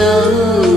Oh.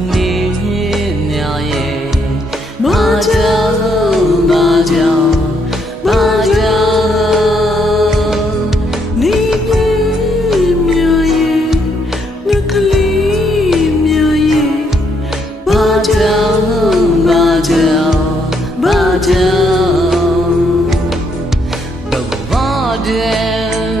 တယ်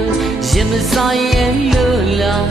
ရင်မဆိုင်ရဲ့လို့လား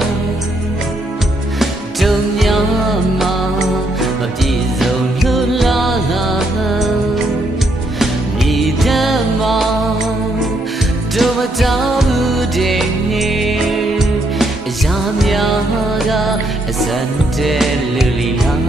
ဒုံညာမှာမပြည့်စုံလို့လားမိတယ်မှာဒုမတော်ဘူးတဲ့နေအရာများကအစံတဲ့လူလီလား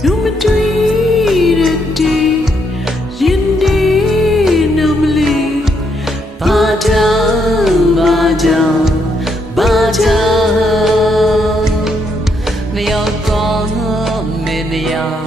ဒုမတွေ့တဲ့ တရား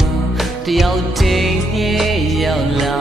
တယောက်တည်းရောက်လာ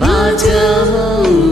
ဘာကြောင့်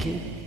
thinking?